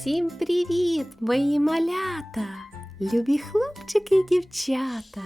Всім привіт, мої малята, любі хлопчики і дівчата.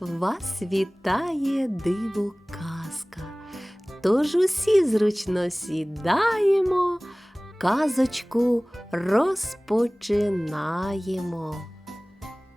Вас вітає диво казка. Тож усі зручно сідаємо, казочку розпочинаємо.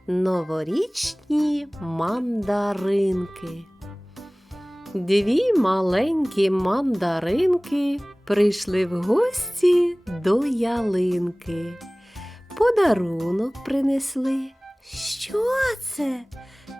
Новорічні мандаринки. Дві маленькі мандаринки прийшли в гості до ялинки. Подарунок принесли. Що це?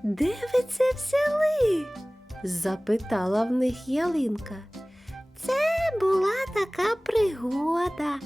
Де ви це взяли? запитала в них ялинка. Це була така пригода.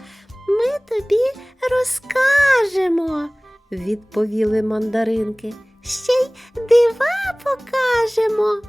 Ми тобі розкажемо, відповіли мандаринки. Ще й дива покажемо.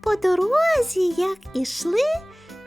По дорозі, як ішли,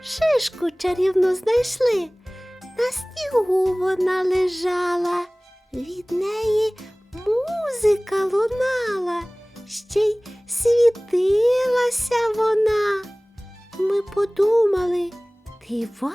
шишку чарівну знайшли. На снігу вона лежала, від неї музика лунала, ще й світилася вона. Ми подумали, дива,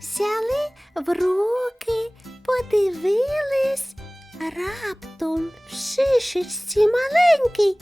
взяли в руки, подивились, раптом в шишечці маленький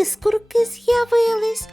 іскорки з'явились.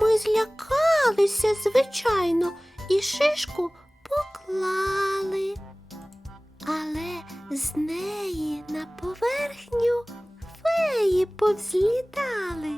Ми злякалися, звичайно, і шишку поклали. Але з неї на поверхню феї повзлітали.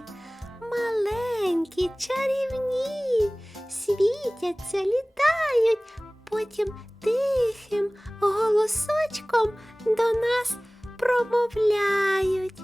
Маленькі, чарівні, світяться, літають, потім тихим голосочком до нас промовляють.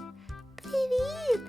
Привіт!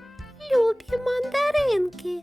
любі мандаринки.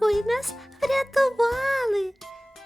Ви нас врятували.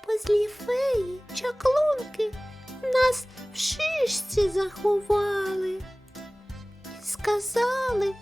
По злі феї чаклунки нас в шишці заховали. І сказали,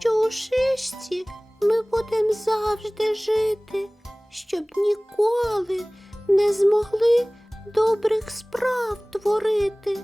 що у шишці ми будемо завжди жити, щоб ніколи не змогли добрих справ творити.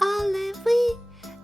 Але ви,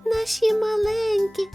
наші маленькі,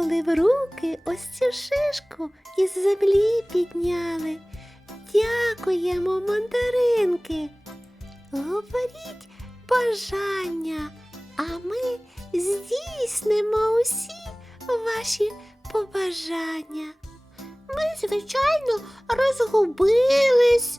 коли в руки ось цю шишку із землі підняли. Дякуємо, мандаринки. Говоріть бажання, а ми здійснимо усі ваші побажання. Ми, звичайно, розгубились,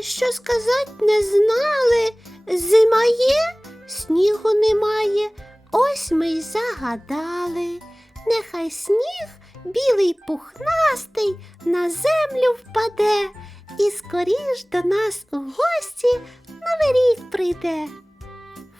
що сказати не знали. Зима є, снігу немає. Ось ми й загадали. Нехай сніг білий пухнастий на землю впаде, і скоріш до нас у гості новий рік прийде.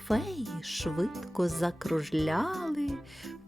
Феї швидко закружляли,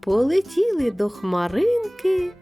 полетіли до хмаринки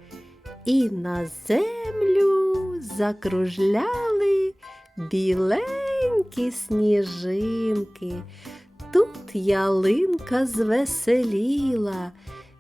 і на землю закружляли біленькі сніжинки. Тут ялинка звеселіла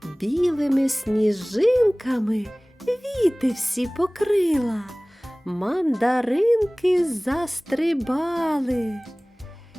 білими сніжинками віти всі покрила, мандаринки застрибали.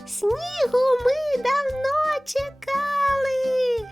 Снігу ми давно чекали.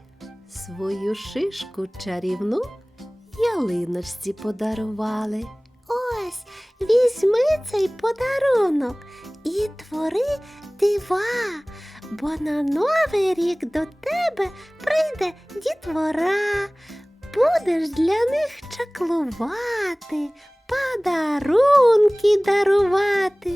Свою шишку чарівну ялиночці подарували. Ось візьми цей подарунок і твори дива бо на новий рік до тебе прийде дітвора. Будеш для них чаклувати, подарунки дарувати.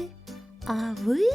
А ви,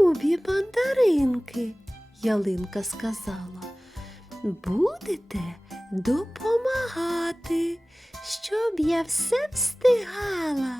любі мандаринки, ялинка сказала, будете допомагати, щоб я все встигала.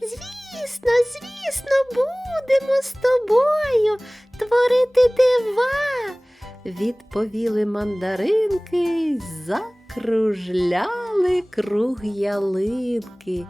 Звісно, звісно, будемо з тобою творити дива, відповіли мандаринки закружляли круг ялинки,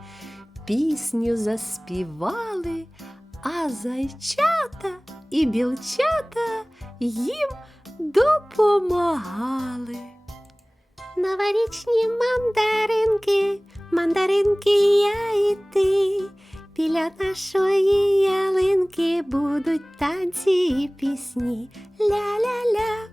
пісню заспівали, а зайчата і білчата їм допомагали. Новорічні мандаринки, мандаринки я і ти. Біля нашої ялинки будуть танці і пісні. Ля-ля-ля,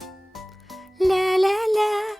ля-ля-ля,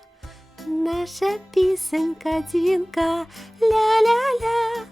наша пісенька дзвінка, ля-ля-ля,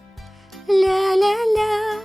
ля-ля-ля,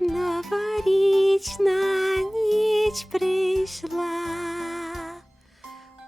новорічна ніч прийшла.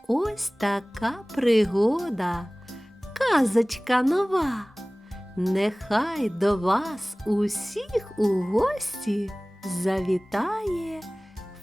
Ось така пригода, казочка нова. Нехай до вас усіх у гості завітає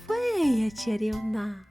фея чарівна.